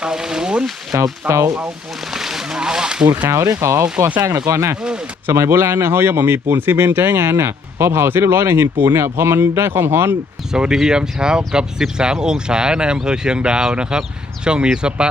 เตาปูนเตาเตาเอาปูนปูนขาวอะปูนขาวที่เขาเอาก่อสร้างน่ะก่อนนะเออสมัยโบราณเนี่ยเขายังบ่มีปูนซีเมนต์ใช้งานเนี่ยพอเผาเสร็จเรียบร้อยในหินปูนเนี่ยพอมันได้ความร้อน สวัสดียามเช้ากับ 13 องศาในอำเภอเชียงดาวนะครับ ช่องมีสปะ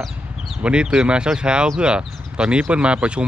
วันนี้ตื่นมาเช้าๆ เพื่อตอนนี้เปิ้นมาประชุม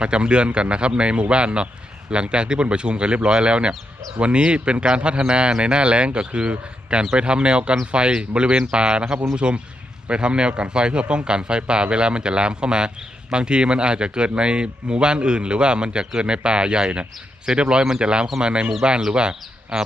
ประจำเดือนกันนะครับในหมู่บ้านเนาะหลังจากที่เปิ้นประชุมกันเรียบร้อยแล้วเนี่ย วันนี้เป็นการพัฒนาในหน้าแล้งก็คือ การไปทำแนวกันไฟบริเวณป่านะครับคุณผู้ชม ไปทำแนวกันไฟเพื่อป้องกันไฟป่าเวลามันจะลามเข้ามา บางทีมันอาจจะเกิดในหมู่บ้านอื่น หรือว่ามันจะเกิดในป่าใหญ่นะเสร็จเรียบร้อยมันจะลามเข้ามาในหมู่บ้านหรือว่า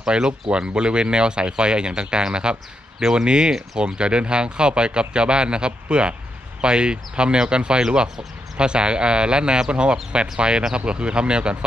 ไปรบกวนบริเวณแนวสายไฟอะไรอย่างต่างๆนะครับ เดี๋ยววันนี้ผมจะเดินทางเข้าไปกับชาวบ้านนะครับ เพื่อไปทำแนวกันไฟหรือว่าภาษาล้านนาเป็นเขาแบบแปดไฟนะครับ ก็คือทำแนวกันไฟ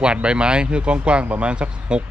กวาดใบไม้คือกว้างๆประมาณสักหก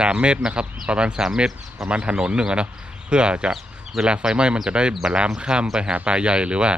สามเมตรนะครับ ประมาณสามเมตร ประมาณถนนหนึ่งนะเพื่อจะ เวลาไฟไหม้มันจะได้บลามข้ามไปหาป่าใหญ่หรือว่า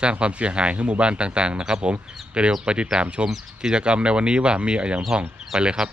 สร้างความเสียหายให้หมู่บ้านต่างๆนะครับ ผมก็เดี๋ยวไปติดตามชมกิจกรรมในวันนี้ว่ามีอะไรอย่างพ่องไปเลยครับ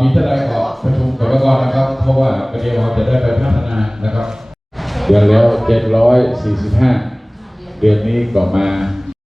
มีท่านใดขอประชุมกับกรนนะครับ เพราะว่าประเดี๋ยวเราจะได้ไปพัฒนานะครับ เดือนแล้ว745เดือนนี้ก็มา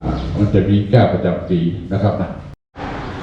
อ่ามันจะมีแก้ประจำปีนะครับนะ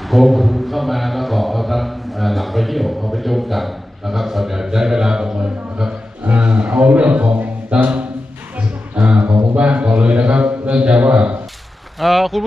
โครงประชุมเข้ามาแล้วก็เอาทั้งหลักไปเที่ยวเอาไปโจมกันนะครับก็จะใช้เวลาประเมินนะครับ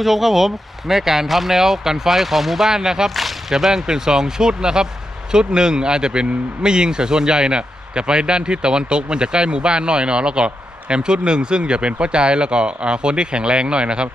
ผู้ชมครับผม ในการทำแนวกันไฟของหมู่บ้านนะครับ จะแบ่งเป็น 2 ชุดนะครับ ชุดหนึ่งอาจจะเป็นไม่ยิงแต่ส่วนใหญ่น่ะจะไปด้านทิศตะวันตกมันจะใกล้หมู่บ้านหน่อยเนาะแล้วก็แถมชุดหนึ่งซึ่งจะเป็นป้าจแล้วก็คนที่แข็งแรงหน่อยนะครับ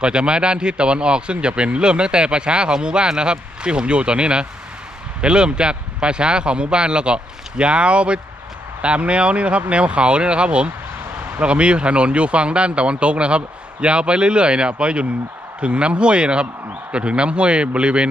ก็จะมาด้านทิศตะวันออก ซึ่งจะเป็นเริ่มตั้งแต่ป่าช้าของหมู่บ้านนะครับ ที่ผมอยู่ตอนนี้นะจะเริ่มจากป่าช้าของหมู่บ้านแล้วก็ยาวไปตามแนวนี่นะครับ แนวเขานี่นะครับผม แล้วก็มีถนนอยู่ฝั่งด้านตะวันตกนะครับ ยาวไปเรื่อยๆเนี่ยไปจนถึงน้ำห้วยนะครับจนถึงน้ำห้วยบริเวณ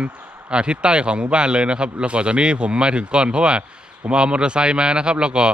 อ่าทิศใต้ของหมู่บ้านเลยนะครับ แล้วก็ตอนนี้ผมมาถึงก่อนเพราะว่าผมเอามอเตอร์ไซค์มานะครับ แล้วก็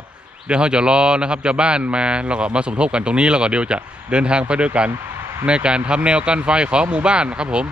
เดี๋ยวเขาจะรอนะครับจะบ้านมาแล้วก็มาสมทบกันตรงนี้แล้วก็เดี๋ยวจะเดินทางไปด้วยกัน ในการทำแนวกันไฟของหมู่บ้านครับผม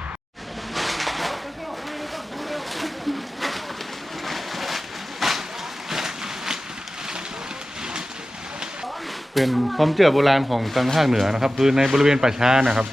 เป็นความเชื่อโบราณของทางภาคเหนือนะครับ คือในบริเวณป่าช้านะครับ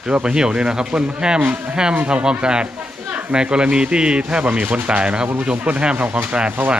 หรือว่าป่าเหี่ยวเนี่ยนะครับเพิ่นห้ามห้ามทำความสะอาดในกรณีที่ถ้าบ่มีคนตายนะครับคุณผู้ชมเพิ่นห้ามทำความสะอาดเพราะว่า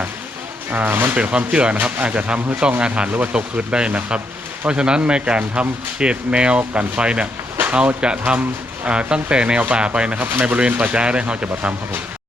อ่ามันเป็นความเชื่อนะครับ อาจจะทำให้ต้องอาถรรพ์หรือว่าตกคืนได้นะครับ เพราะฉะนั้นในการทำเขตแนวกันไฟเนี่ยเราจะทำอ่าตั้งแต่แนวป่าไปนะครับ ในบริเวณป่าช้าได้เราจะมาทำครับผม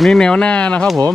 อันนี้แนวหน้านะครับผม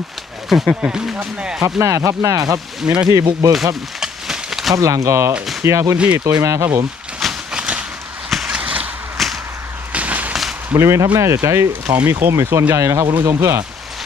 ครับแน่ทับหน้าทับหน้าครับ มีหน้าที่บุกเบิกครับทับหลังก็เคลียร์พื้นที่ตัวมาครับผม บริเวณทับหน้าจะใช้ของมีคมเป็นส่วนใหญ่นะครับคุณผู้ชมเพื่อ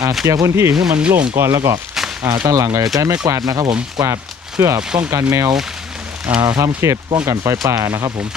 อ่าเคลียร์พื้นที่ให้มันโล่งก่อนแล้วก็อ่าตั้งหลังก็จะใช้ไม้กวาดนะครับ ผมกวาดเพื่อป้องกันแนวอ่าทำเขตป้องกันไฟป่านะครับผม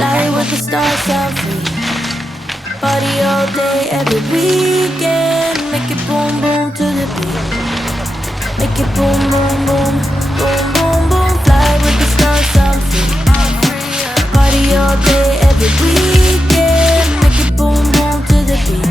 Fly with the stars, set free. Party all day, every weekend. Make it boom, boom to the beat. Make it boom, boom, boom, boom, boom, boom. Fly with the stars, set free. Party all day, every weekend. Make it boom, boom to the beat.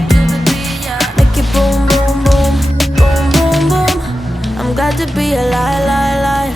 Make it boom, boom, boom, boom, boom, boom. I'm glad to be alive, alive, alive.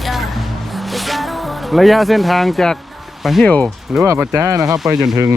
'Cause I don't wanna. ระยะเส้นทางจาก ปเหี่ยวหรือว่าปะแจ้นะครับ ไปจนถึง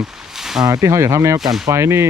ที่เขาจะทำแนวกันไฟนี่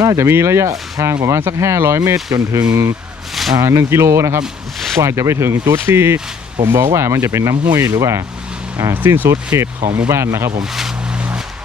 น่าจะมีระยะทางประมาณสัก 500 เมตรจนถึงอ่าหนึ่งกิโลนะครับ กว่าจะไปถึงจุดที่ผมบอกว่ามันจะเป็นน้ำห้วยหรือว่าสิ้นสุดเขตของหมู่บ้านนะครับ ผม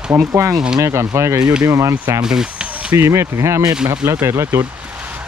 ความกว้างของแนวกันไฟก็จะอยู่ที่ประมาณ3ถึง4เมตรถึง 5 เมตรนะครับ แล้วแต่ละจุด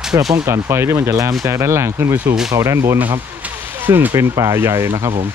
เพื่อป้องกันไฟที่มันจะลามจากด้านล่างขึ้นไปสู่ภูเขาด้านบนนะครับ ซึ่งเป็นป่าใหญ่นะครับผม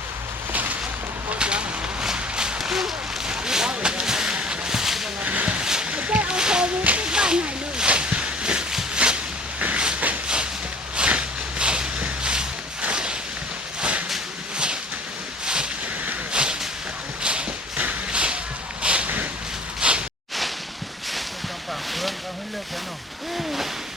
จะเอาโควิดที่บ้านไหนเลย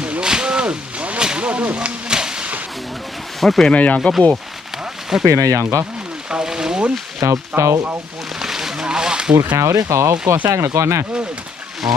เดี๋ยวลงเออ มันเปลี่ยนอะไรอย่างก็ปูมันเปลี่ยนอะไรอย่างก็เตาปูนเตาเตาเตาปูนปูนขาวอะปูนขาวที่เขาเอาก่อสร้างแต่ก่อนนะเอออ๋อ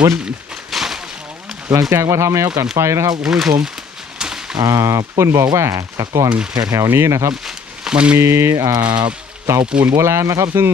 วันหลังจากมาทำแนวกันไฟนะครับคุณผู้ชมอ่าเปิ้นบอกว่าแต่ก่อนแถวๆนี้นะครับ มันมีอ่าเตาปูนโบราณนะครับ ซึ่ง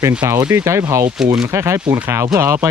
เป็นเตาที่ใช้เผาปูนคล้ายๆ ปูนขาวเพื่อเอาไป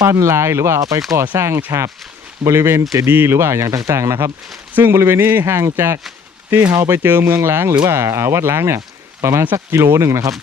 ปั้นลายหรือว่าเอาไปก่อสร้างฉาบ บริเวณเจดีย์หรือว่าอย่างต่างๆนะครับ ซึ่งบริเวณนี้ห่างจากที่เราไปเจอเมืองล้างหรือว่าอาวัดล้างเนี่ยประมาณสักกิโลหนึ่งนะครับ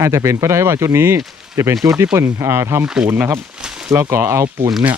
อาจจะเป็นไปได้ว่าจุดนี้จะเป็นจุดที่เปิ้นอ่าทำปูนนะครับ แล้วก็เอาปูนเนี่ย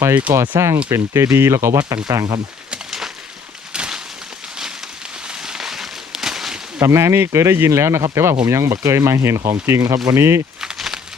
ไปก่อสร้างเป็นเจดีย์แล้วก็วัดต่างๆครับตำนานนี่เคยได้ยินแล้วนะครับ แต่ว่าผมยังบ่เคยมาเห็นของจริงนะครับ วันนี้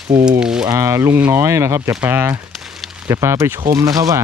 ปู่ลุงน้อยนะครับ จะพา จะพาไปชมนะครับว่า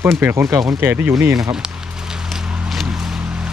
เปิ้นเป็นคนเก่าคนแก่ที่อยู่นี่นะครับ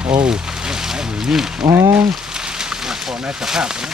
โอ้อ๋อพอในสภาพนะ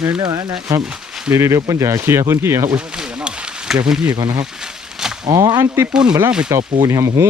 ในเรื่องนั้นนะครับเดี๋ยวเดี๋ยวเดี๋ยวเปิ้นจะเคลียร์พื้นที่นะครับอุ๊ยพื้นที่กันเนาะเคลียร์พื้นที่ก่อนนะครับอ๋ออันที่ปุ้นมาล่างไปเจ้าปูนี่ครับโอ้โห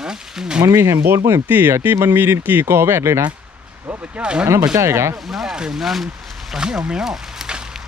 ฮะมันมีแหมโบนเปิ้นแหมตี้อะที่มันมีดินกี่กอแวดเลยนะเออไปเจ้าอันนั้นบ่ใช่กะน้าเป็นนั่นปลาเหี่ยวแมว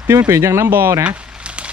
ที่มันเป็นอย่างน้ำบอนะ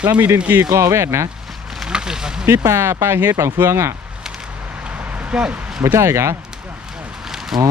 แล้วมีดินกีกอแวดนะ ที่ปลาปลาเฮ็ดปังเฟืองอะใช่ไม่ใช่กะอ๋อ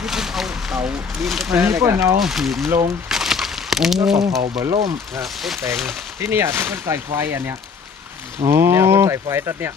นี่เป็นเอาเตาดินอันนี้เพิ่นเอาหินลงโอ้แล้วก็เผาบะล่มครับเป็นแต่งที่เนี่ยที่มันใส่ไฟอันเนี้ยอ๋อเนี่ยมันใส่ไฟตัดเนี่ย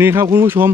นี่ครับคุณผู้ชม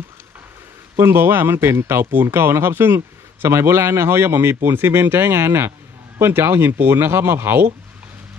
เปิ้นบอกว่ามันเป็นเต่าปูนเก่านะครับ ซึ่งสมัยโบราณนะเขายังบ่มีปูนซีเมนต์ใช้งานเนี่ยเปิ้นจะเอาหินปูนนะครับ มาเผา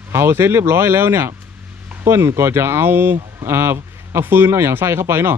เผาเสร็จเรียบร้อยแล้วเนี่ยเปิ้นก็จะเอาอ่า เอาฟืนเอาอย่างใส่เข้าไปเนาะ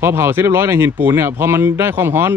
พอเผาเสร็จเรียบร้อยในหินปูนเนี่ยพอมันได้ความร้อน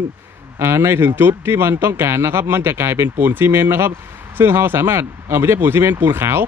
ในถึงจุดที่มันต้องการนะครับ มันจะกลายเป็นปูนซีเมนต์นะครับ ซึ่งเราสามารถเออไม่ใช่ปูนซีเมนต์ปูนขาว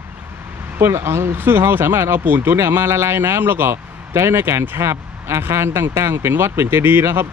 ซึ่งเราสามารถเอาปูนจุดเนี่ยมาละลายน้ำแล้วก็ใช้ในการฉาบอาคารต่างๆ เป็นวัดเป็นเจดีย์นะครับ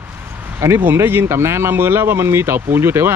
อันนี้ผมได้ยินตำนานมาเมือนแล้วว่ามันมีเต่าปูนอยู่แต่ว่า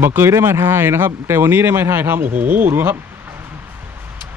บ่เคยได้มาถ่ายนะครับ แต่วันนี้ได้มาถ่ายทำโอ้โหดูนะครับ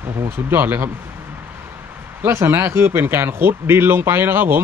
โอ้โหสุดยอดเลยครับ ลักษณะคือเป็นการขุดดินลงไปนะครับผม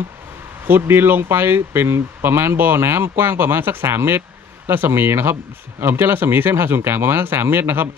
ขุดดินลงไปเป็นประมาณบ่อน้ำกว้างประมาณสักสามเมตรรัศมีนะครับเออไม่ใช่รัศมีเส้นผ่าศูนย์กลางประมาณสักสามเมตรนะครับ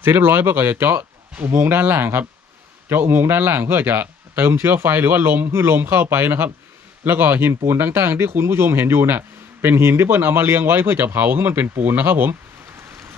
เสร็จเรียบร้อยเพื่อก็จะเจาะอุโมงค์ด้านล่างครับ เจาะอุโมงค์ด้านล่างเพื่อจะเติมเชื้อไฟหรือว่าลมให้ลมเข้าไปนะครับ แล้วก็หินปูนต่างๆ ที่คุณผู้ชมเห็นอยู่น่ะ เป็นหินที่เพิ่นเอามาเรียงไว้เพื่อจะเผาให้มันเป็นปูนนะครับผม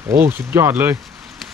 โอ้สุดยอดเลย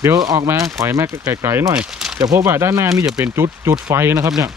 เดี๋ยวออกมาถอยมาไกลๆหน่อย จะพบว่าด้านหน้านี่จะเป็นจุดจุดไฟนะครับเนี่ย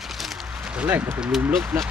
ตอนแรกก็เป็นหลุมลึกนะ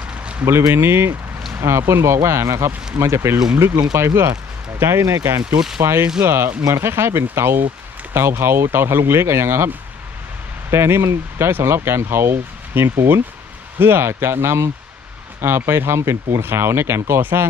บริเวณนี้อ่าเปิ้ลบอกว่านะครับมันจะเป็นหลุมลึกลงไปเพื่อใช้ในการจุดไฟเพื่อเหมือนคล้าย ๆ เป็นเตาเตาเผาเตาทะลุงเล็กอะไรอย่างเงี้ยครับ แต่อันนี้มันใช้สำหรับการเผาหินปูน เพื่อจะนำอ่าไปทำเป็นปูนขาวในการก่อสร้าง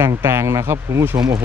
ต่างๆนะครับคุณผู้ชมโอ้โห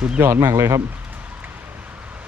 สุดยอดมากเลยครับ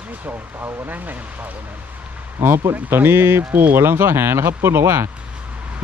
ไม่สองเตานะในเตานะ อ๋อเปิ้ลตอนนี้ปู่กำลังซ่อหานะครับเปิ้ลบอกว่า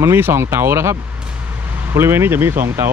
มันมีสองเตานะครับ บริเวณนี้จะมีสองเตา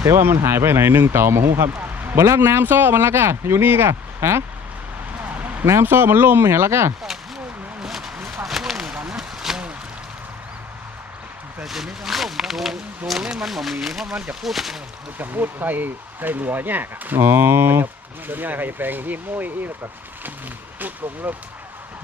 แต่ว่ามันหายไปไหนหนึ่งเตามาหูครับบลักน้ำซ้อมันละกะอยู่นี่กะฮะน้ำซ้อมันล่มเห็นละกะแต่จะไม่ต้องล่มดูดูนี่มันหม่มีเพราะมันจะพูดมันจะพูดใส่ใส่หลัวยากอะอ๋อเดี๋ยวนี้ใครจะแปลงที่มุ้ยอีแล้วก็พูดลงแล้ว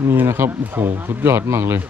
นี่นะครับโอ้โหสุดยอดมากเลย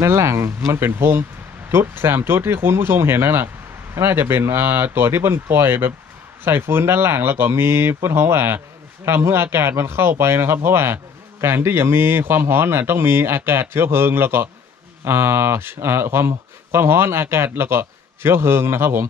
ด้านหลังมันเป็นพงจุดสามจุดที่คุณผู้ชมเห็นนั่นน่ะน่าจะเป็นตัวที่เปิ้นปล่อยแบบใส่ฟืนด้านล่างแล้วก็มีเปิ้นห้องว่าทำให้อากาศมันเข้าไปนะครับ เพราะว่าการที่จะมีความร้อนน่ะ ต้องมีอากาศเชื้อเพลิง แล้วก็ความความร้อนอากาศแล้วก็เชื้อเพลิงนะครับผม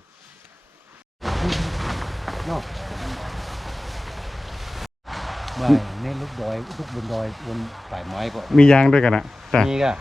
ไม่เน้นลูกดอยทุกบนดอยบนป่ายไม้ก็มียางด้วยกันนะแต่นี่ก็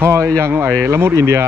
พอยังไอ้ละมุดอินเดีย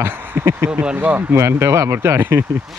ตัวเหมือนก็เหมือนแต่ว่าหมดใจ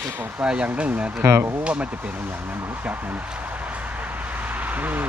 เป็นของปลาอย่างนึงนะแต่ครับผมรู้ว่ามันจะเป็นอย่างนั้นหมูจักนั่นนะเออ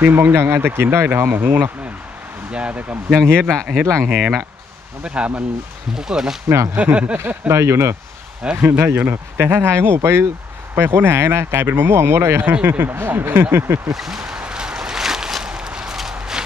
จริงบางอย่างอาจจะกินได้แต่เขาหมูหูเนาะแม่นเป็นยาแต่ก็หมูอยังเฮ็ดน่ะเฮ็ดหลังแหน่ะต้องไปถามมันคุกเกิดนะเนี่ยได้อยู่เนอะฮะได้อยู่เนอะแต่ถ้าทายหูไปไปค้นหานะกลายเป็นมะม่วงหมดเลยไม่เป็นมะม่วงเลยนะ เนาะ นี่ นี่ ก็ นะครับ เ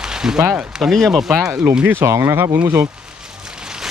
ป็น หลุมลึกนะโอ้โหสุดปะตอนนี้ยังแบบปะหลุมที่สองนะครับคุณผู้ชม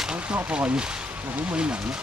เขาชอบพออยู่แต่ผมไม่ไหนนะ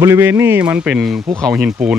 บริเวณนี้มันเป็นภูเขาหินปูน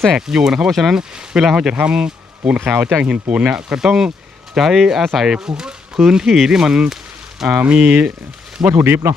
แทรกอยู่นะครับ เพราะฉะนั้นเวลาเราจะทำปูนขาวจากหินปูนเนี่ยก็ต้องใช้อาศัยพื้พื้นที่ที่มันอ่ามีวัตถุดิบเนาะ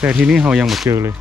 แต่ทีนี้เรายังไม่เจอเลย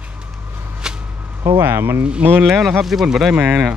เพราะว่ามันเมินแล้วนะครับ ที่ผมไปได้มาเนี่ย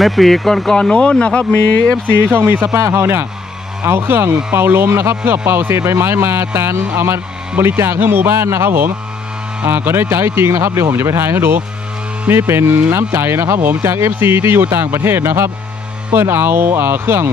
ในปีก่อนๆโน้นนะครับ มี FC ช่องมีสปาเฮาเนี่ย เอาเครื่องเป่าลมนะครับเพื่อเป่าเศษใบไม้มาตานเอามาบริจาคให้หมู่บ้านนะครับ ผมอ่าก็ได้ใจจริงนะครับเดี๋ยวผมจะไปทายให้ดู นี่เป็นน้ำใจนะครับ ผมจาก FC ที่อยู่ต่างประเทศนะครับ เปิ้นเอาอ่าเครื่อง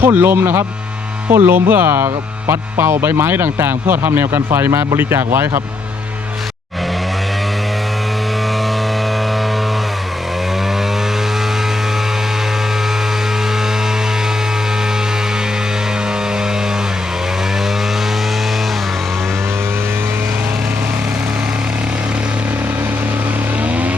พ่นลมนะครับพ่นลมเพื่อปัดเป่าใบไม้ต่างๆ เพื่อทำแนวกันไฟมาบริจาคไว้ครับ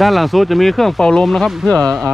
ด้านหลังซูดจะมีเครื่องเป่าลมนะครับ เพื่ออ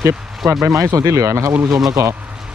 เก็บกวาดใบไม้ส่วนที่เหลือนะครับคุณผู้ชมแล้วก็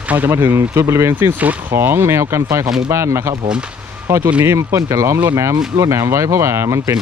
เราจะมาถึงจุดบริเวณสิ้นสุดของแนวกันไฟของหมู่บ้านนะครับ ผมเพราะจุดนี้เปิ้ลจะล้อมลวดน้ำลวดหนาไว้เพราะว่ามันเป็น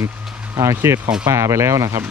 อาเขตของป่าไปแล้วนะครับ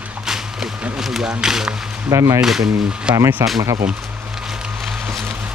ดในอุทยานไปเลยด้านในจะเป็นป่าไม้สักนะครับ ผม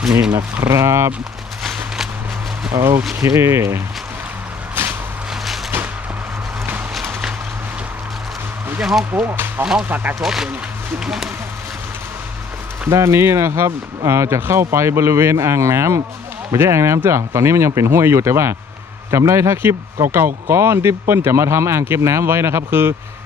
นี่นะครับ โอเค ผม จะห้องปุ๊ของห้องสัตว์กาชดเลยเนี่ยด้านนี้นะครับอ่าจะเข้าไปบริเวณอ่างน้ำไม่ใช่อ่างน้ำจ้าตอนนี้มันยังเป็นห้วยอยู่แต่ว่าจำได้ถ้าคลิปเก่าๆก้อนที่เปิ้ลจะมาทำอ่างเก็บน้ำไว้นะครับ คือ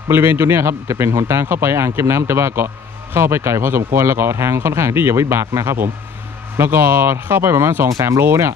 บริเวณจุดเนี้ยครับจะเป็นหนทางเข้าไปอ่างเก็บน้ำแต่ว่าก็เข้าไปไกลพอสมควรแล้วก็ทางค่อนข้างที่จะไว้บักนะครับผม แล้วก็เข้าไปประมาณ2อสโลเนี่ย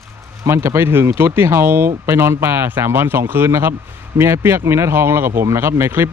มันจะไปถึงจุดที่เราไปนอนป่า3วัน 2 คืนนะครับ มีไอ้เปียกมีน้าทองแล้วกับผมนะครับในคลิป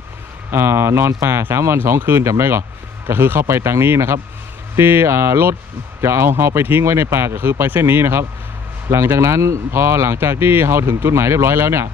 อนอนป่า3วัน2คืนจำได้ก่อนก็คือเข้าไปทางนี้นะครับ ที่รถจะเอาเฮาไปทิ้งไว้ในป่าก็คือไปเส้นนี้นะครับ หลังจากนั้นพอหลังจากที่เฮาถึงจุดหมายเรียบร้อยแล้วเนี่ย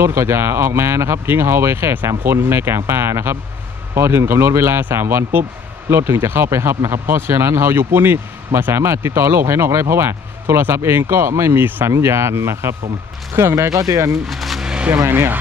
รถก็จะออกมานะครับ ทิ้งเฮาไว้แค่ 3 คนในกลางป่านะครับ พอถึงกำหนดเวลา 3 วันปุ๊บรถถึงจะเข้าไปฮับนะครับ เพราะฉะนั้นเฮาอยู่ปุ้นนี่มาสามารถติดต่อโลกภายนอกได้เพราะว่าโทรศัพท์เองก็ไม่มีสัญญาณนะครับผมเครื่องใดก็ที่อันที่เอามาเนี่ย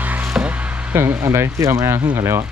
เครื่องอันใดที่เอามาเครื่องเขาแล้วอะ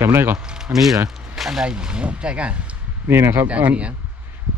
จำได้ก่อนอันนี้เหรออันใดหมูใจกันนี่นะครับใจอันเสียง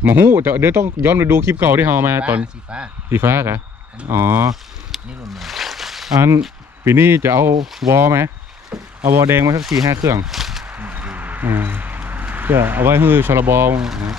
หมูแต่เดี๋ยวต้องย้อนไปดูคลิปเก่าที่เรามาตอนสีฟ้าสีฟ้ากะอ๋อนี่รุ่นใหม่อันปีนี้จะเอาวอไหมเอาวอแดงมาสักสี่ห้าเครื่องอ่าจะเอาไว้คือชลบอนะ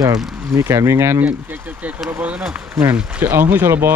จะมีการมีงานเจ๊เจ๊เจ๊โทรเบอร์เนาะนั่นจะเอาคือชลบอ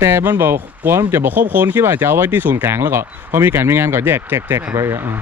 แต่มันบอกกลัวมันจะบอกครบคนคิดว่าจะเอาไว้ที่ศูนย์กลางแล้วก็พอมีการมีงานก็แยกแจกแจกไปอะอ่า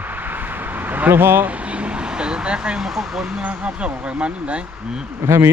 แล้วพอจริงแต่ได้ใครมาคบคนนะครับเจ้าของแขงมันนี่ได้อืมถ้ามี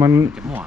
มันจะมั่ว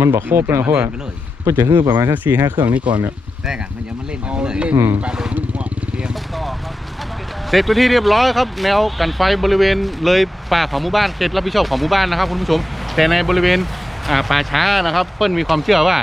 มันบอกครบนะเพราะว่าไปเลยก็จะฮื้อประมาณสักสี่ห้าเครื่องนี้ก่อนเนี่ยแรกอะมันยังมาเล่นกันเอาไปเลยเล่นอืมปลาโดนนุ่มหัวเตรียมต่อครับเสร็จไปนที่เรียบร้อยครับ แนวกันไฟบริเวณเลยป่าของหมู่บ้านเขตรับผิดชอบของหมู่บ้านนะครับคุณผู้ชม แต่ในบริเวณอ่าป่าช้านะครับ เปิ้ลมีความเชื่อว่า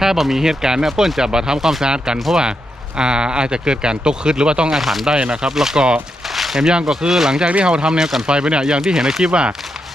ถ้าบ่มีเหตุการณ์เนี่ยเปิ้ลจะบ่ทำความสะอาดกันเพราะว่าอ่าอาจจะเกิดการตกคืดหรือว่าต้องอาถรรพ์ได้นะครับ แล้วก็แถมย่างก็คือหลังจากที่เราทำแนวกันไฟไปเนี่ยอย่างที่เห็นในคลิปว่า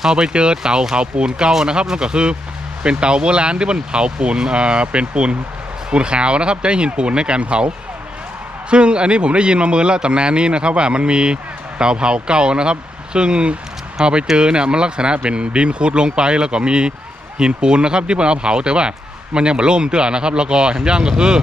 เราไปเจอเตาเผาปูนเก่านะครับนั่นก็คือเป็นเตาโบราณที่มันเผาปูนอ่าเป็นปูนปูนขาวนะครับ ใช้หินปูนในการเผา ซึ่งอันนี้ผมได้ยินมาเมื่อละตำนานนี้นะครับ ว่ามันมีเตาเผาเก่านะครับ ซึ่งเอาไปเจอเนี่ยมันลักษณะเป็นดินขุดลงไปแล้วก็มีหินปูนนะครับ ที่มันเอาเผาแต่ว่า มันยังบ่ล่มเตื้อนะครับ แล้วก็แถมย่างก็คือ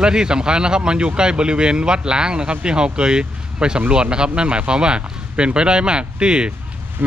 และที่สำคัญนะครับ มันอยู่ใกล้บริเวณวัดล้างนะครับ ที่เราเคยไปสำรวจนะครับ นั่นหมายความว่าเป็นไปได้มากที่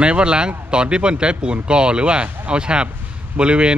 ในวัดล้างตอนที่เปิ้นใจปูนก่อหรือว่าเอาฉาบบริเวณ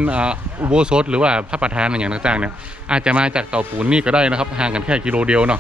อุโบสถหรือว่าพระประธานอะไรอย่างต่างๆเนี่ยอาจจะมาจากเต่าปูนนี่ก็ได้นะครับห่างกันแค่กิโลเดียวเนาะ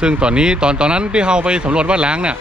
ซึ่งตอนนี้ตอนตอนนั้นที่เราไปสำรวจวัดล้างเนี่ย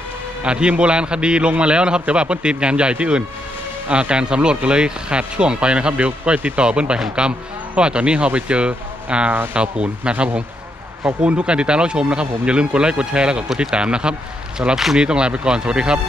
ทีมโบราณคดีลงมาแล้วนะครับ แต่ว่าเปิ้นติดงานใหญ่ที่อื่น การสำรวจก็เลยขาดช่วงไปนะครับเดี๋ยวก็ติดต่อเปิ้นไปแห่งกรรมเพราะว่าตอนนี้เราไปเจอเต่าปูนนะครับผมขอบคุณทุกการติดตามรับชมนะครับผมอย่าลืมกดไลค์กดแชร์แล้วก็กดติดตามนะครับสำหรับคลิปนี้ต้องลาไปก่อนสวัสดีครับ